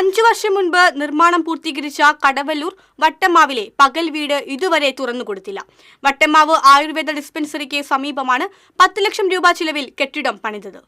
അഞ്ചു വർഷം മുൻപ് നിർമ്മാണം പൂർത്തീകരിച്ച കടവല്ലൂർ വട്ടമാവിലെ പകൽ വീട് ഇതുവരെ തുറന്നു കൊടുത്തില്ല. വട്ടമാവ് ആയുർവേദ ഡിസ്പെൻസറിക്ക് സമീപമാണ് പത്ത് ലക്ഷം രൂപ ചിലവിൽ കെട്ടിടം പണിതത്.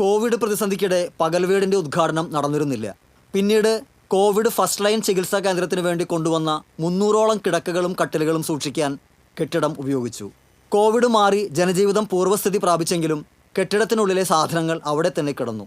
കോവിഡ് പ്രതിസന്ധിക്കിടെ പകൽ വീടിന്റെ ഉദ്ഘാടനം നടന്നിരുന്നില്ല. പിന്നീട് കോവിഡ് ഫസ്റ്റ് ലൈൻ ചികിത്സാ കേന്ദ്രത്തിന് വേണ്ടി കൊണ്ടുവന്ന മുന്നൂറോളം കിടക്കകളും കട്ടിലുകളും സൂക്ഷിക്കാൻ കെട്ടിടം ഉപയോഗിച്ചു. കോവിഡ് മാറി ജനജീവിതം പൂർവസ്ഥിതി പ്രാപിച്ചെങ്കിലും കെട്ടിടത്തിനുള്ളിലെ സാധനങ്ങൾ അവിടെ തന്നെ കിടന്നു.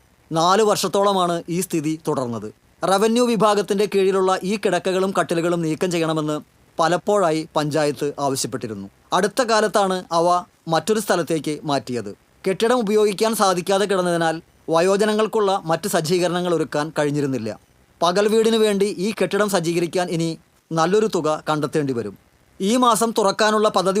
നാല് വർഷത്തോളമാണ് ഈ സ്ഥിതി തുടർന്നത്. റവന്യൂ വിഭാഗത്തിന്റെ കീഴിലുള്ള ഈ കിടക്കകളും കട്ടിലുകളും നീക്കം ചെയ്യണമെന്ന് പലപ്പോഴായി പഞ്ചായത്ത് ആവശ്യപ്പെട്ടിരുന്നു. അടുത്ത കാലത്താണ് അവ മറ്റൊരു സ്ഥലത്തേക്ക് മാറ്റിയത്. കെട്ടിടം ഉപയോഗിക്കാൻ സാധിക്കാതെ കിടന്നതിനാൽ വയോജനങ്ങൾക്കുള്ള മറ്റ് സജ്ജീകരണങ്ങൾ ഒരുക്കാൻ കഴിഞ്ഞിരുന്നില്ല. പകൽ വീടിനു വേണ്ടി ഈ കെട്ടിടം സജ്ജീകരിക്കാൻ ഇനി നല്ലൊരു തുക കണ്ടെത്തേണ്ടി വരും. ഈ മാസം തുറക്കാനുള്ള പദ്ധതി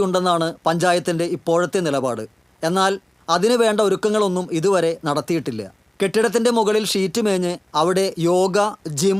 ഉണ്ടെന്നാണ് പഞ്ചായത്തിന്റെ ഇപ്പോഴത്തെ നിലപാട്. എന്നാൽ അതിനു വേണ്ട ഒരുക്കങ്ങളൊന്നും ഇതുവരെ നടത്തിയിട്ടില്ല. കെട്ടിടത്തിന്റെ മുകളിൽ ഷീറ്റ് മേഞ്ഞ് അവിടെ യോഗ ജിം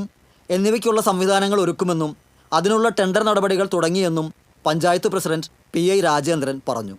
എന്നിവയ്ക്കുള്ള സംവിധാനങ്ങൾ ഒരുക്കുമെന്നും അതിനുള്ള ടെൻഡർ നടപടികൾ തുടങ്ങിയെന്നും panchayat president P I Rajendran പറഞ്ഞു.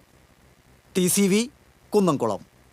T C V Kunnamkulam.